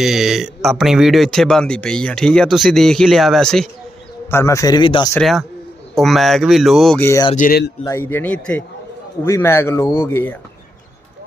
ਆਪਣੀ ਵੀਡੀਓ ਇੱਥੇ ਬਣਦੀ ਪਈ ਆ ਠੀਕ ਆ? ਤੁਸੀਂ ਦੇਖ ਹੀ ਲਿਆ ਵੈਸੇ ਪਰ ਮੈਂ ਫਿਰ ਵੀ ਦੱਸ ਰਿਹਾ ਉਹ ਮੈਗ ਵੀ ਲੋ ਹੋ ਗਏ ਯਾਰ ਜਿਹੜੇ ਲਾਈ ਦੇ ਨਹੀਂ ਇੱਥੇ ਉਹ ਵੀ ਮੈਗ ਲੋ ਹੋ ਗਏ ਆ।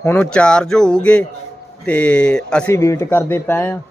ਹੁਣ ਉਹ ਚਾਰਜ ਹੋਊਗੇ ਤੇ ਅਸੀਂ ਵੇਟ ਕਰਦੇ ਪਏ ਆ।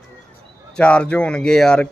ਚਾਰਜ ਹੋਣਗੇ ਯਾਰ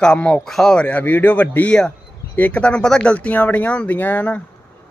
ਕੰਮ ਔਖਾ ਹੋ ਰਿਹਾ ਵੀਡੀਓ ਵੱਡੀ ਆ। ਇੱਕ ਤੁਹਾਨੂੰ ਪਤਾ ਗਲਤੀਆਂ ਬੜੀਆਂ ਹੁੰਦੀਆਂ ਆ ਨਾ।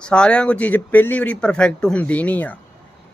ਸਾਰਿਆਂ ਕੋਲ ਚੀਜ਼ ਪਹਿਲੀ ਵਾਰੀ ਪਰਫੈਕਟ ਹੁੰਦੀ ਨਹੀਂ ਆ।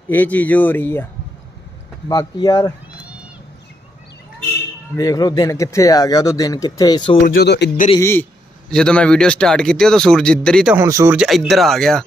ਇਹ ਚੀਜ਼ ਹੋ ਰਹੀ ਆ। ਬਾਕੀ ਯਾਰ ਵੇਖ ਲਓ ਦਿਨ ਕਿੱਥੇ ਆ ਗਿਆ, ਉਦੋਂ ਦਿਨ ਕਿੱਥੇ ਸੂਰਜ ਉਦੋਂ ਇੱਧਰ ਹੀ, ਜਦੋਂ ਮੈਂ ਵੀਡੀਓ ਸਟਾਰਟ ਕੀਤੀ, ਉਦੋਂ ਸੂਰਜ ਇੱਧਰ ਹੀ ਤਾਂ ਹੁਣ ਸੂਰਜ ਇੱਧਰ ਆ ਗਿਆ।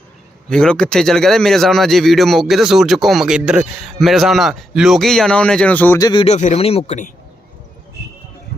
ਵੇਖ ਲਓ ਕਿੱਥੇ ਚਲ ਗਿਆ ਤੇ ਮੇਰੇ ਹਿਸਾਬ ਨਾਲ ਜੇ ਵੀਡੀਓ ਮੁੱਕ ਗਈ ਤਾਂ ਸੂਰਜ ਘੁੰਮ ਕੇ ਇੱਧਰ, ਮੇਰੇ ਹਿਸਾਬ ਨਾਲ ਲੋਕ ਹੀ ਜਾਣਾ ਉਹਨੇ ਚਲੋ ਸੂਰਜ ਵੀਡੀਓ ਫਿਰ ਵੀ ਨਹੀਂ ਮੁੱਕਣੀ।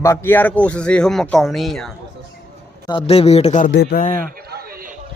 ਬਾਕੀ ਯਾਰ ਕੋਸ਼ਿਸ਼ ਇਹੋ ਮਕਾਉਣੀ ਆ। ਸਾਦੇ ਵੇਟ ਕਰਦੇ ਪਏ ਆ।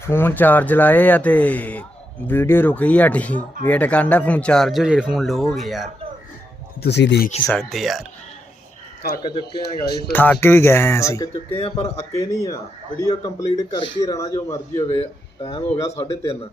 ਫੋਨ ਚਾਰਜ ਲਾਏ ਆ ਤੇ ਵੀਡੀਓ ਰੁਕੀ ਆ ਢੀ ਵੇਟ ਕਰਦਾ ਫੋਨ ਚਾਰਜ ਹੋ ਜੇ ਫੋਨ ਲੋ ਹੋ ਗਿਆ ਯਾਰ। ਤੁਸੀਂ ਦੇਖ ਹੀ ਸਕਦੇ ਯਾਰ। ਥੱਕ ਚੁੱਕੇ ਆ ਗਾਇਸ ਥੱਕ ਵੀ ਗਏ ਆ ਅਸੀਂ। ਥੱਕ ਚੁੱਕੇ ਆ ਪਰ ਅੱਕੇ ਨਹੀਂ ਆ। ਵੀਡੀਓ ਕੰਪਲੀਟ ਕਰਕੇ ਰਹਿਣਾ ਜੋ ਮਰਜ਼ੀ ਹੋਵੇ। ਟਾਈਮ ਹੋ ਗਿਆ 3:30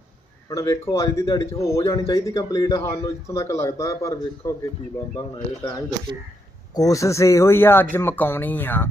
ਹੁਣ ਵੇਖੋ ਅੱਜ ਦੀ ਦਿਹਾੜੀ 'ਚ ਹੋ ਜਾਣੀ ਚਾਹੀਦੀ ਕੰਪਲੀਟ ਸਾਨੂੰ ਜਿੱਥੋਂ ਤੱਕ ਲੱਗਦਾ ਪਰ ਵੇਖੋ ਅੱਗੇ ਕੀ ਬਣਦਾ ਹੁਣ। ਇਹ ਟਾਈਮ ਹੀ ਦੱਸੋ। ਕੋਸ਼ਿਸ਼ ਇਹੋ ਹੀ ਆ ਅੱਜ ਮਕਾਉਣੀ ਆ।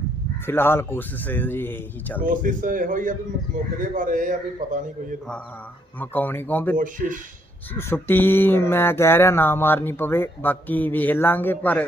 ਫਿਲਹਾਲ ਕੋਸ਼ਿਸ਼ ਇਹੀ ਇਹੀ ਚੱਲਦੀ ਕੋਸ਼ਿਸ਼ ਇਹੋ ਹੀ ਆ ਵੀ ਮੁੱਕ ਮੁੱਕ ਜੇ ਪਰ ਇਹ ਆ ਵੀ ਪਤਾ ਨਹੀਂ ਕੋਈ ਇਹਦਾ ਹਾਂ ਮਕਾਉਣੀ ਕਿਉਂਕਿ ਕੋਸ਼ਿਸ਼। ਸੁ- ਛੁੱਟੀ ਮੈਂ ਕਹਿ ਰਿਹਾ ਨਾ ਮਾਰਨੀ ਪਵੇ ਬਾਕੀ ਵੇਖ ਲਾਂਗੇ ਪਰ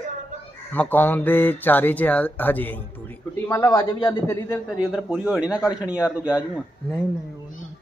ਮਕਾਉਣ ਦੇ ਚਾਰੇ ਚ ਆ- ਹਜੇ ਅਸੀਂ ਪੂਰੀ। ਛੁੱਟੀ ਮੰਨ ਲਾ ਵੱਜ ਵੀ ਜਾਂਦੀ ਤੇਰੀ ਤੇ ਤੇਰੀ ਉਧਰ ਪੂਰੀ ਹੋਣੀ ਨਾ ਕੱਲ ਸ਼ਨੀਵਾਰ ਤੂੰ ਗਿਆ ਜੂ ਨਹੀਂ ਨਹੀਂ ਉਹ ਨਹੀਂ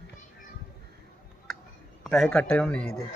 ਪੈਸੇ ਕੱਟੇ ਹੋਣੇ ਇਹਦੇ।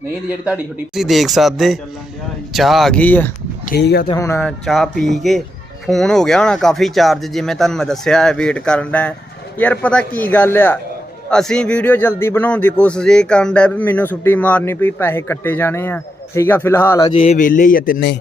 ਨਹੀਂ ਤੇ ਜਿਹੜੀ ਤੁਹਾਡੀ ਛੁੱਟੀ ਤੁਸੀਂ ਦੇਖ ਸਕਦੇ ਚਾਹ ਆ ਗਈ ਆ। ਠੀਕ ਆ ਤੇ ਹੁਣ ਚਾਹ ਪੀ ਕੇ ਫੋਨ ਹੋ ਗਿਆ ਹੋਣਾ ਕਾਫੀ ਚਾਰਜ ਜਿਵੇਂ ਤੁਹਾਨੂੰ ਮੈਂ ਦੱਸਿਆ ਹੈ ਵੇਟ ਕਰਨ ਦਾ ਯਾਰ ਪਤਾ ਕੀ ਗੱਲ ਆ ਅਸੀਂ ਵੀਡੀਓ ਜਲਦੀ ਬਣਾਉਣ ਦੀ ਕੋਸ਼ਿਸ਼ ਇਹ ਕਰਨ ਦਾ ਵੀ ਮੈਨੂੰ ਛੁੱਟੀ ਮਾਰਨੀ ਪਈ ਪੈਸੇ ਕੱਟੇ ਜਾਣੇ ਆ। ਠੀਕ ਆ ਫਿਲਹਾਲ ਅਜੇ ਇਹ ਵਿਹਲੇ ਹੀ ਆ ਤਿੰਨੇ।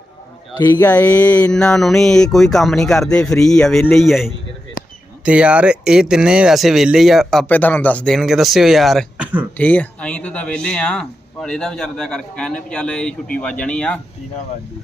ਠੀਕ ਆ ਇਹ ਇਹਨਾਂ ਨੂੰ ਨਹੀਂ ਇਹ ਕੋਈ ਕੰਮ ਨਹੀਂ ਕਰਦੇ ਫ੍ਰੀ ਆ ਵਿਹਲੇ ਹੀ ਆ ਇਹ। ਤੇ ਯਾਰ ਇਹ ਤਿੰਨੇ ਵੈਸੇ ਵਿਹਲੇ ਹੀ ਆ ਆਪੇ ਤੁਹਾਨੂੰ ਦੱਸ ਦੇਣਗੇ ਦੱਸਿਓ ਯਾਰ। ਠੀਕ ਆ। ਅਸੀਂ ਤਾਂ ਤਾਂ ਵਿਹਲੇ ਆ। ਭਾੜੇ ਦਾ ਵਿਚਾਰ ਦਾ ਕਰਕੇ ਕਹਿੰਦੇ ਵੀ ਚੱਲ ਇਹ ਛੁੱਟੀ ਵੱਜ ਜਾਣੀ ਆ।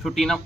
ਛੁੱਟੀ ਨਾ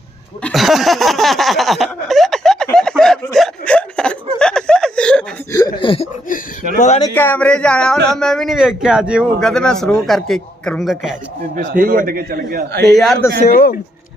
ਪਤਾ ਨਹੀਂ ਕੈਮਰੇ 'ਚ ਆਇਆ ਹੋਣਾ ਮੈਂ ਵੀ ਨਹੀਂ ਵੇਖਿਆ ਜੇ ਹੋਊਗਾ ਤੇ ਮੈਂ ਸਲੋ ਕਰਕੇ ਕਰੂੰਗਾ ਕੈਚ। ਠੀਕ ਹੈ। ਕੇ ਚੱਲ ਗਿਆ। ਤੇ ਯਾਰ ਦੱਸਿਓ।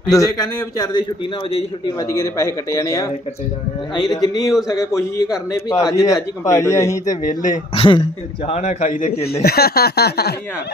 ਇਹਦੇ ਕਹਿੰਦੇ ਵਿਚਾਰੇ ਦੀ ਛੁੱਟੀ ਨਾ ਵਜੇ ਜੀ ਛੁੱਟੀ ਵੱਜ ਗਈ ਤੇ ਪੈਸੇ ਕੱਟੇ ਜਾਣੇ ਆ। ਕੱਟੇ ਜਾਣੇ ਆ। ਅਸੀਂ ਤੇ ਜਿੰਨੀ ਹੋ ਸਕੇ ਕੋਸ਼ਿਸ਼ ਇਹ ਕਰਨੇ ਵੀ ਅੱਜ ਦੇ ਅੱਜ ਹੀ ਕੰਪਲੀਟ ਹੋ ਭਾਜੀ ਜਾਏ। ਅਸੀਂ ਤੇ ਵਿਹਲੇ। ਚਾਹ ਨਾ ਖਾਈ ਦੇ ਕੇਲੇ। ਨਹੀਂ ਆ।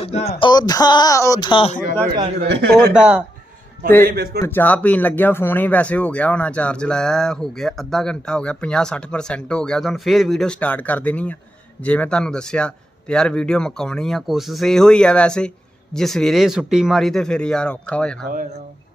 ਉਦਾਂ। ਉਦਾਂ ਉਹਦਾ ਕਰਦੇ ਉਦਾਂ। ਤੇ ਤੇ ਚਾਹ ਪੀਣ ਲੱਗਿਆ ਫੋਨ ਹੀ ਵੈਸੇ ਹੋ ਗਿਆ ਹੋਣਾ ਚਾਰਜ ਲਾਇਆ ਹੋ ਗਿਆ ਅੱਧਾ ਘੰਟਾ ਹੋ ਗਿਆ 50 60% ਹੋ ਗਿਆ ਤੁਹਾਨੂੰ ਫੇਰ ਵੀਡੀਓ ਸਟਾਰਟ ਕਰ ਦੇਣੀ ਆ। ਜਿਵੇਂ ਤੁਹਾਨੂੰ ਦੱਸਿਆ ਤੇ ਯਾਰ ਵੀਡੀਓ ਮਕਾਉਣੀ ਆ ਕੋਸ਼ਿਸ਼ ਇਹੋ ਹੀ ਆ ਵੈਸੇ। ਜੇ ਸਵੇਰੇ ਛੁੱਟੀ ਮਾਰੀ ਤੇ ਫਿਰ ਯਾਰ ਔਖਾ ਹੋ ਜਾਣਾ।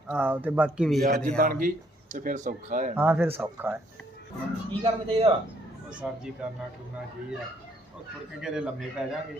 ਆਹੋ ਤੇ ਬਾਕੀ ਅੱਜ ਵੇਖਦੇ ਆ ਬਣ ਗਈ ਤੇ ਫਿਰ ਸੌਖਾ ਹੈ। ਹਾਂ ਫਿਰ ਸੌਖਾ ਹੈ। ਕੀ ਕਰਨਾ ਚਾਹੀਦਾ? ਉਹ ਸਬਜ਼ੀ ਕਰਨਾ ਕਰਨਾ ਕੀ ਆ ਉਹ ਕੇ ਘਰੇ ਲੰਮੇ ਪੈ ਜਾਾਂਗੇ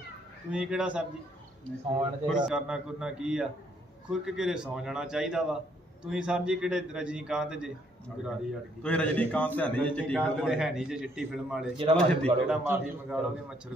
ਤੁਸੀਂ ਕਿਹੜਾ ਸਬਜ਼ੀ? ਸੌਣ ਖੁਰ ਕਰਨਾ ਕਰਨਾ ਕੀ ਆ? ਖੁਰ ਕੇ ਘਰੇ ਸੌ ਜਾਣਾ ਚਾਹੀਦਾ ਵਾ। ਤੁਸੀਂ ਸਬਜ਼ੀ ਕਿਹੜੇ ਰਜਨੀਕਾਂਤ ਜੇ ਤੁਸੀਂ ਰਜਨੀਕਾਂਤ ਤੇ ਨਹੀਂ ਚਿੱਟੀ ਰਜਨੀਕਾਂਤ ਤੇ ਹੈ ਨਹੀਂ ਜੇ ਚਿੱਟੀ ਫਿਲਮ ਵਾਲੇ। ਜਿਹੜਾ ਮਰਜ਼ੀ ਮੰਗਾ ਲਓ। ਮੱਛਰ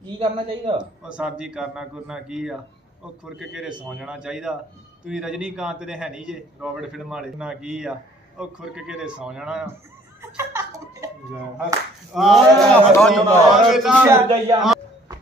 ਕੋ ਕਰਨਾ ਚਾਹੀਦਾ? ਉਹ ਸਬਜ਼ੀ ਕਰਨਾ ਕਰਨਾ ਕੀ ਆ? ਉਹ ਖੁਰ ਕੇ ਘਰੇ ਸੌ ਜਾਣਾ ਚਾਹੀਦਾ। ਤੁਸੀਂ ਰਜਨੀਕਾਂਤ ਦੇ ਹੈ ਨਹੀਂ ਜੇ ਰੋਬਰਟ ਫਿਲਮ ਵਾਲੇ। ਨਾ ਕੀ ਆ? ਉਹ ਖੁਰ ਕੇ ਘਰੇ ਸੌ ਜਾਣਾ ਆ।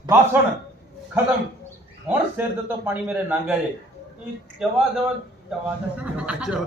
ਬਸ ਹੁਣ ਖਤਮ। ਹੁਣ ਸਿਰ ਦੇ ਤੋਂ ਪਾਣੀ ਮੇਰੇ ਨੰਗ ਜੇ। ਤੁਸੀਂ ਜਵਾ ਜਵਾ ਜਵਾ ਜਵਾ।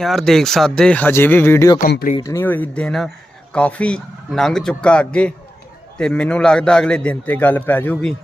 ਯਾਰ ਦੇਖ ਸਕਦੇ ਹਜੇ ਵੀ ਵੀਡੀਓ ਕੰਪਲੀਟ ਨਹੀਂ ਹੋਈ। ਦਿਨ ਕਾਫੀ ਲੰਘ ਚੁੱਕਾ ਅੱਗੇ। ਤੇ ਮੈਨੂੰ ਲੱਗਦਾ ਅਗਲੇ ਦਿਨ ਤੇ ਗੱਲ ਪੈ ਜਾਊਗੀ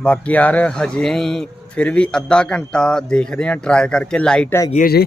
ਬਾਕੀ ਯਾਰ, ਹਜੇ ਹੀ ਫਿਰ ਵੀ ਅੱਧਾ ਘੰਟਾ ਦੇਖਦੇ ਆਂ ਟਰਾਈ ਕਰਕੇ। ਲਾਈਟ ਹੈਗੀ ਹੈ ਜੀ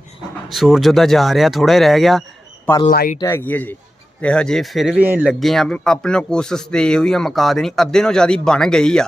ਸੂਰਜ ਦਾ ਜਾ ਰਿਹਾ ਥੋੜਾ ਹੀ ਰਹਿ ਗਿਆ, ਪਰ ਲਾਈਟ ਹੈਗੀ ਹੈ ਜੀ ਤੇ ਹਜੇ ਫਿਰ ਵੀ ਅਸੀਂ ਲੱਗੇ ਆਂ ਵੀ ਆਪਣੇ ਨੂੰ ਕੋਸ਼ਿਸ਼ ਤੇ ਇਹੋ ਹੀ ਆ, ਮੁਕਾ ਦੇਣੀ। ਅੱਧੇ ਨੂੰ ਜ਼ਿਆਦਾ ਬਣ ਗਈ ਆ।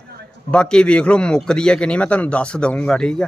ਬਾਕੀ ਵੇਖ ਲਓ ਮੁੱਕਦੀ ਆ ਕਿ ਨਹੀਂ, ਮੈਂ ਤੁਹਾਨੂੰ ਦੱਸ ਦਊਂਗਾ, ਠੀਕ ਆ।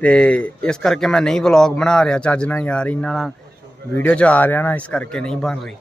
ਤੇ ਇਸ ਕਰਕੇ ਮੈਂ ਨਹੀਂ ਵਲੌਗ ਬਣਾ ਰਿਹਾ ਚੱਜ ਨਾਲ ਯਾਰ ਇਹਨਾਂ ਨਾਲ ਵੀਡੀਓ ਚ ਆ ਰਿਹਾ ਨਾ, ਇਸ ਕਰਕੇ ਨਹੀਂ ਬਣ ਰਹੀ।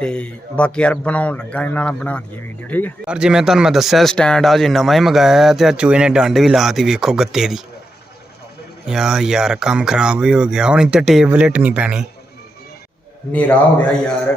ਤੇ ਬਾਕੀ ਯਾਰ ਬਣਾਉਣ ਲੱਗਾ ਇਹਨਾਂ ਨਾਲ ਬਣਾ ਦਈਏ ਵੀਡੀਓ ਠੀਕ ਹੈ? ਯਾਰ ਜਿਵੇਂ ਤੁਹਾਨੂੰ ਮੈਂ ਦੱਸਿਆ ਸਟੈਂਡ ਆ ਜੇ ਨਵਾਂ ਹੀ ਮੰਗਾਇਆ ਤੇ ਆ ਚੂਹੇ ਨੇ ਡੰਡ ਵੀ ਲਾਤੀ ਵੇਖੋ ਗੱਤੇ ਦੀ। ਯਾ ਯਾਰ ਕੰਮ ਖਰਾਬ ਹੀ ਹੋ ਗਿਆ ਹੁਣ ਇੱਥੇ ਟੇਬਲੇਟ ਨਹੀਂ ਪੈਣੀ। ਹਨੇਰਾ ਹੋ ਗਿਆ ਯਾਰ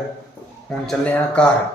ਹੁਣ ਚੱਲੇ ਆ ਘਰ।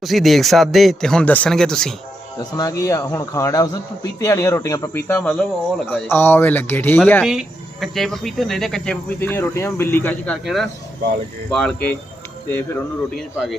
ਤੁਸੀਂ ਦੇਖ ਸਕਦੇ ਤੇ ਹੁਣ ਦੱਸਣਗੇ ਤੁਸੀਂ। ਦੱਸਣਾ ਕੀ ਆ ਹੁਣ ਖਾਣ ਉਸ ਪਪੀਤੇ ਵਾਲੀਆਂ ਰੋਟੀਆਂ ਪਪੀਤਾ ਮਤਲਬ ਉਹ ਲੱਗਾ ਜੇ। ਆਵੇ ਲੱਗੇ ਠੀਕ ਮਤਲਬ ਹੈ ਕਿ ਕੱਚੇ ਪਪੀਤੇ ਹੁੰਦੇ ਨੇ ਕੱਚੇ ਪਪੀਤੇ ਦੀਆਂ ਰੋਟੀਆਂ ਬਿੱਲੀ ਕੱਚ ਕਰਕੇ ਨਾ ਬਾਲ ਕੇ। ਬਾਲ ਕੇ। ਤੇ ਫਿਰ ਉਹਨੂੰ ਰੋਟੀਆਂ 'ਚ ਪਾ ਕੇ।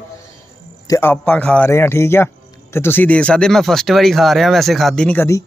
ਤੇ ਆਪਾਂ ਖਾ ਰਹੇ ਆ ਠੀਕ ਆ? ਤੇ ਤੁਸੀਂ ਦੇਖ ਸਕਦੇ, ਮੈਂ ਫਸਟ ਵਾਰੀ ਖਾ ਰਿਹਾ, ਵੈਸੇ ਖਾਦੀ ਨਹੀਂ ਕਦੀ।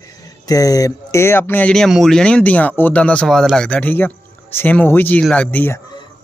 ਤੇ ਇਹ ਆਪਣੀਆਂ ਜਿਹੜੀਆਂ ਮੂਲੀਆਂ ਨਹੀਂ ਹੁੰਦੀਆਂ ਉਦਾਂ ਦਾ ਸਵਾਦ ਲੱਗਦਾ, ਠੀਕ ਆ? ਸੇਮ ਉਹੀ ਚੀਜ਼ ਲੱਗਦੀ ਆ।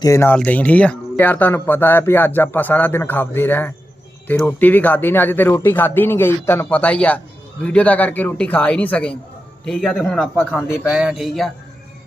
ਤੇ ਨਾਲ ਦਹੀਂ, ਠੀਕ ਆ? ਯਾਰ, ਤੁਹਾਨੂੰ ਪਤਾ ਹੈ ਵੀ ਅੱਜ ਆਪਾਂ ਸਾਰਾ ਦਿਨ ਖਾਂਦੇ ਰਹੇ ਤੇ ਰੋਟੀ ਵੀ ਖਾਦੀ ਨਹੀਂ ਅੱਜ ਤੇ ਰੋਟੀ ਖਾਦੀ ਨਹੀਂ ਗਈ, ਤੁਹਾਨੂੰ ਪਤਾ ਹੀ ਆ। ਵੀਡੀਓ ਦਾ ਕਰਕੇ ਰੋਟੀ ਖਾ ਹੀ ਨਹੀਂ ਸਕੇ। ਠੀਕ ਆ, ਤੇ ਹੁਣ ਆਪਾਂ ਖਾਂਦੇ ਪਏ ਆ ਠੀਕ ਆ?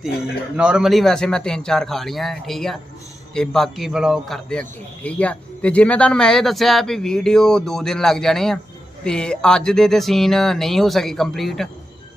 ਤੇ ਨਾਰਮਲੀ ਵੈਸੇ ਮੈਂ ਤਿੰਨ ਚਾਰ ਖਾ ਲੀਆਂ ਠੀਕ ਆ? ਤੇ ਬਾਕੀ ਵਲੌਗ ਕਰਦੇ ਅੱਗੇ, ਠੀਕ ਆ? ਤੇ ਜਿਵੇਂ ਤੁਹਾਨੂੰ ਮੈਂ ਇਹ ਦੱਸਿਆ ਵੀ ਵੀਡੀਓ 2 ਦਿਨ ਲੱਗ ਜਾਣੇ ਆ, ਤੇ ਅੱਜ ਦੇ ਤੇ ਸੀਨ ਨਹੀਂ ਹੋ ਸਕੇ ਕੰਪਲੀਟ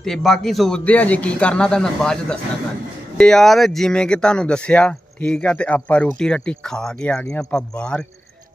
ਤੇ ਬਾਕੀ ਸੋਚਦੇ ਆ ਜੇ ਕੀ ਕਰਨਾ ਤਾਂ ਮੈਂ ਬਾਅਦ ਚ ਦੱਸਦਾ ਤੇ ਯਾਰ ਜਿਵੇਂ ਕਿ ਤੁਹਾਨੂੰ ਦੱਸਿਆ, ਠੀਕ ਆ, ਤੇ ਆਪਾਂ ਰੋਟੀ ਰੱਟੀ ਖਾ ਕੇ ਆ ਗਏ ਆ, ਆਪਾਂ ਬਾਹਰ।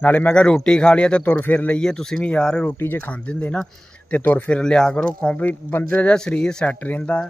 ਨਾਲੇ ਮੈਂ ਕਿਹਾ ਰੋਟੀ ਖਾ ਲਿਆ ਤੇ ਤੁਰ ਫਿਰ ਲਈਏ, ਤੁਸੀਂ ਵੀ ਯਾਰ ਰੋਟੀ ਜੇ ਖਾਂਦੇ ਹੁੰਦੇ ਨਾ, ਤੇ ਤੁਰ ਫਿਰ ਲਿਆ ਕਰੋ, ਕਿਉਂਕਿ ਬੰਦੇ ਦਾ ਸਰੀਰ ਸੈੱਟ ਰਹਿੰਦਾ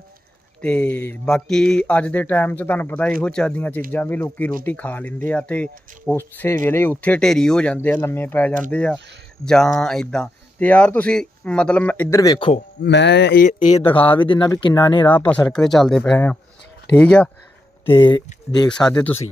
ਤੇ ਬਾਕੀ ਅੱਜ ਦੇ ਟਾਈਮ 'ਚ ਤੁਹਾਨੂੰ ਪਤਾ ਇਹੋ ਚੱਲਦੀਆਂ ਚੀਜ਼ਾਂ ਵੀ ਲੋਕੀ ਰੋਟੀ ਖਾ ਲੈਂਦੇ ਆ ਤੇ ਉਸੇ ਵੇਲੇ ਉੱਥੇ ਢੇਰੀ ਹੋ ਜਾਂਦੇ ਆ, ਲੰਮੇ ਪੈ ਜਾਂਦੇ ਆ ਜਾਂ ਇਦਾਂ ਤੇ ਯਾਰ ਤੁਸੀਂ ਮਤਲਬ ਇੱਧਰ ਵੇਖੋ, ਮੈਂ ਇਹ ਇਹ ਦਿਖਾ ਵੀ ਦਿੰਨਾ ਵੀ ਕਿੰਨਾ ਹਨੇਰਾ ਆਪਾਂ ਸੜਕ ਤੇ ਚੱਲਦੇ ਪਏ ਆ। ਠੀਕ ਆ? ਤੇ ਦੇਖ ਸਕਦੇ ਤੁਸੀਂ।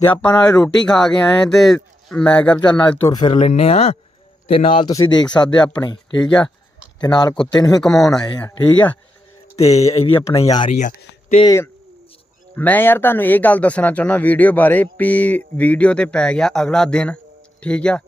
ਤੇ ਆਪਾਂ ਨਾਲ ਰੋਟੀ ਖਾ ਕੇ ਆਏ ਤੇ ਮੈਂ ਕਿਹਾ ਚੱਲ ਨਾਲ ਤੁਰ ਫਿਰ ਲੈਨੇ ਆ। ਤੇ ਨਾਲ ਤੁਸੀਂ ਦੇਖ ਸਕਦੇ ਆਪਣੇ, ਠੀਕ ਆ? ਤੇ ਨਾਲ ਕੁੱਤੇ ਨੂੰ ਵੀ ਕਮਾਉਣ ਆਏ ਆ, ਠੀਕ ਆ? ਤੇ ਇਹ ਵੀ ਆਪਣਾ ਯਾਰ ਹੀ ਆ। ਤੇ ਮੈਂ ਯਾਰ ਤੁਹਾਨੂੰ ਇਹ ਗੱਲ ਦੱਸਣਾ ਚਾਹੁੰਦਾ ਵੀਡੀਓ ਬਾਰੇ ਵੀ ਵੀਡੀਓ ਤੇ ਪੈ ਗਿਆ ਅਗਲਾ ਦਿਨ, ਠੀਕ ਆ?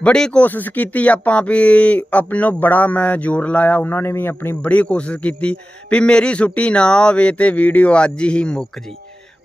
ਬੜੀ ਕੋਸ਼ਿਸ਼ ਕੀਤੀ ਆਪਾਂ ਵੀ ਆਪਣੇ ਨੂੰ ਬੜਾ ਮੈਂ ਜ਼ੋਰ ਲਾਇਆ, ਉਹਨਾਂ ਨੇ ਵੀ ਆਪਣੀ ਬੜੀ ਕੋਸ਼ਿਸ਼ ਕੀਤੀ ਵੀ ਮੇਰੀ ਛੁੱਟੀ ਨਾ ਹੋਵੇ ਤੇ ਵੀਡੀਓ ਅੱਜ ਹੀ ਮੁੱਕ ਜੀ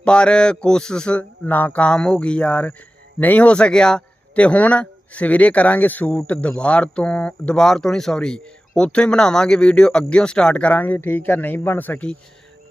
ਪਰ ਕੋਸ਼ਿਸ਼ ਨਾਕਾਮ ਹੋ ਗਈ ਯਾਰ, ਨਹੀਂ ਹੋ ਸਕਿਆ। ਤੇ ਹੁਣ ਸਵੇਰੇ ਕਰਾਂਗੇ ਸ਼ੂਟ ਦੁਬਾਰ ਤੋਂ ਦੁਬਾਰ ਤੋਂ ਨਹੀਂ ਸੌਰੀ ਉੱਥੋਂ ਹੀ ਬਣਾਵਾਂਗੇ ਵੀਡੀਓ ਅੱਗੇੋਂ ਸਟਾਰਟ ਕਰਾਂਗੇ ਠੀਕ ਹੈ ਨਹੀਂ ਬਣ ਸਕੀ।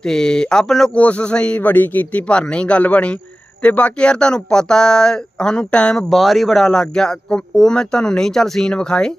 ਤੇ ਆਪਣੇ ਨੂੰ ਕੋਸ਼ਿਸ਼ ਹੀ ਬੜੀ ਕੀਤੀ ਪਰ ਨਹੀਂ ਗੱਲ ਬਣੀ। ਤੇ ਬਾਕੀ ਯਾਰ ਤੁਹਾਨੂੰ ਪਤਾ ਸਾਨੂੰ ਟਾਈਮ ਬਾਹਰ ਹੀ ਬੜਾ ਲੱਗ ਗਿਆ। ਉਹ ਮੈਂ ਤੁਹਾਨੂੰ ਨਹੀਂ ਚੱਲ ਸੀਨ ਵਿਖਾਏ।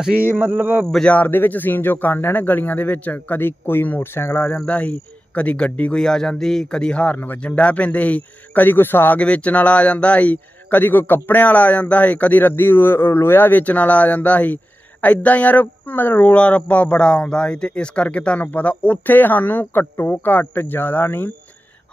ਅਸੀਂ ਮਤਲਬ ਬਾਜ਼ਾਰ ਦੇ ਵਿੱਚ ਸੀਨ ਜੋ ਕਾਂਡ ਹੈ ਨਾ ਗਲੀਆਂ ਦੇ ਵਿੱਚ ਕਦੀ ਕੋਈ ਮੋਟਰਸਾਈਕਲ ਆ ਜਾਂਦਾ ਸੀ ਕਦੀ ਗੱਡੀ ਕੋਈ ਆ ਜਾਂਦੀ ਸੀ, ਕਦੀ ਹਾਰਨ ਵੱਜਣ ਡੈ ਪੈਂਦੇ ਸੀ ਕਦੀ ਕੋਈ ਸਾਗ ਵੇਚਣ ਵਾਲਾ ਆ ਜਾਂਦਾ ਸੀ ਕਦੀ ਕੋਈ ਕੱਪੜਿਆਂ ਵਾਲਾ ਆ ਜਾਂਦਾ ਸੀ ਕਦੀ ਰੱਦੀ ਲੋ- ਲੋਹਾ ਵੇਚਣ ਵਾਲਾ ਆ ਜਾਂਦਾ ਸੀ। ਐਦਾਂ ਯਾਰ ਮਤਲਬ ਰੋਲਾ ਰੱਪਾ ਬੜਾ ਆਉਂਦਾ ਸੀ ਤੇ ਇਸ ਕਰਕੇ ਤੁਹਾਨੂੰ ਪਤਾ ਉੱਥੇ ਸਾਨੂੰ ਘੱਟੋ ਘੱਟ ਜ਼ਿਆਦਾ ਨਹੀਂ,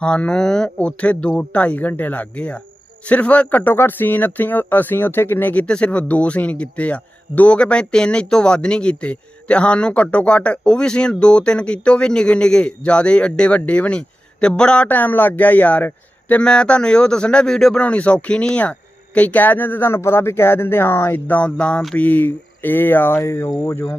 ਸਾਨੂੰ ਉੱਥੇ 2 2.5 ਘੰਟੇ ਲੱਗ ਗਏ ਆ। ਸਿਰਫ ਘੱਟੋ ਘੱਟ ਸੀਨ ਅਸੀਂ ਅਸੀਂ ਉੱਥੇ ਕਿੰਨੇ ਕੀਤੇ? ਸਿਰਫ ਦੋ ਸੀਨ ਕੀਤੇ ਆ। ਦੋ ਕੇ ਭਾਵੇਂ ਤਿੰਨ ਇਸ ਤੋਂ ਵੱਧ ਨਹੀਂ ਕੀਤੇ। ਤੇ ਸਾਨੂੰ ਘੱਟੋ ਘੱਟ ਉਹ ਵੀ ਸੀਨ ਦੋ ਤਿੰਨ ਕੀਤੇ, ਉਹ ਵੀ ਨਿਗੇ ਨਿਗੇ, ਜਿਆਦੇ ਐਡੇ ਵੱਡੇ ਵੀ ਨਹੀਂ। ਤੇ ਬੜਾ ਟਾਈਮ ਲੱਗ ਗਿਆ ਯਾਰ। ਤੇ ਮੈਂ ਤੁਹਾਨੂੰ ਇਹੋ ਦੱਸਣਾ ਵੀਡੀਓ ਬਣਾਉਣੀ ਸੌਖੀ ਨਹੀਂ ਆ। ਕਈ ਕਹਿ ਦਿੰਦੇ, ਤੁਹਾਨੂੰ ਪਤਾ ਵੀ ਕਹਿ ਦਿੰਦੇ, ਹਾਂ ਇਦਾਂ ਉਦਾਂ ਵੀ ਇਹ ਆ ਇਹ ਉਹ ਜੋ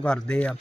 ਕਰਦੇ ਆ।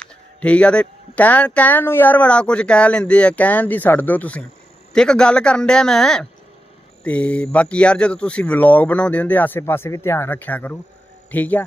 ਠੀਕ ਆ ਤੇ ਕਹਿਣ ਕਹਿਣ ਨੂੰ ਯਾਰ ਬੜਾ ਕੁਝ ਕਹਿ ਲੈਂਦੇ ਆ, ਕਹਿਣ ਦੀ ਛੱਡ ਦਿਓ ਤੁਸੀਂ। ਤੇ ਇੱਕ ਗੱਲ ਕਰਨ ਡਿਆ ਮੈਂ, ਤੇ ਬਾਕੀ ਯਾਰ ਜਦੋਂ ਤੁਸੀਂ ਵਲੌਗ ਬਣਾਉਂਦੇ ਹੁੰਦੇ, ਆਸੇ-ਪਾਸੇ ਵੀ ਧਿਆਨ ਰੱਖਿਆ ਕਰੋ। ਠੀਕ ਆ?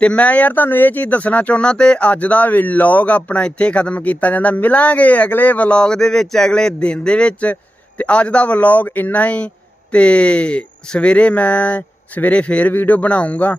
ਤੇ ਮੈਂ ਯਾਰ ਤੁਹਾਨੂੰ ਇਹ ਚੀਜ਼ ਦੱਸਣਾ ਚਾਹੁੰਦਾ ਤੇ ਅੱਜ ਦਾ ਵਲੌਗ ਆਪਣਾ ਇੱਥੇ ਖਤਮ ਕੀਤਾ ਜਾਂਦਾ। ਮਿਲਾਂਗੇ ਅਗਲੇ ਵਲੌਗ ਦੇ ਵਿੱਚ, ਅਗਲੇ ਦਿਨ ਦੇ ਵਿੱਚ। ਤੇ ਅੱਜ ਦਾ ਵਲੌਗ ਇੰਨਾ ਹੀ, ਤੇ ਸਵੇਰੇ ਮੈਂ, ਸਵੇਰੇ ਫੇਰ ਵੀਡੀਓ ਬਣਾਉਂਗਾ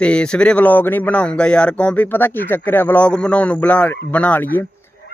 ਤੇ ਸਵੇਰੇ ਵਲੌਗ ਨਹੀਂ ਬਣਾਉਂਗਾ ਯਾਰ, ਕਿਉਂਕਿ ਪਤਾ ਕੀ ਚੱਕਰ ਹੈ ਵਲੌਗ ਬਣਾਉਣ ਨੂੰ ਬਣਾ ਬਣਾ ਲਈਏ।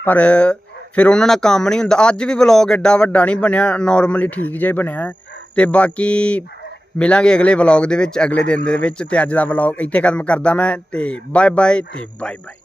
ਪਰ ਫਿਰ ਉਹਨਾਂ ਨਾਲ ਕੰਮ ਨਹੀਂ ਹੁੰਦਾ। ਅੱਜ ਵੀ ਵਲੌਗ ਐਡਾ ਵੱਡਾ ਨਹੀਂ ਬਣਿਆ ਨਾਰਮਲੀ ਠੀਕ ਜਿਹਾ ਬਣਿਆ। ਹੈ। ਤੇ ਬਾਕੀ ਮਿਲਾਂਗੇ ਅਗਲੇ ਵਲੌਗ ਦੇ ਵਿੱਚ, ਅਗਲੇ ਦਿਨ ਦੇ ਵਿੱਚ, ਤੇ ਅੱਜ ਦਾ ਵਲੌਗ ਇੱਥੇ ਖਤਮ ਕਰਦਾ ਮੈਂ, ਤੇ ਬਾਏ ਬਾਏ ਤੇ ਬਾਏ ਬਾਏ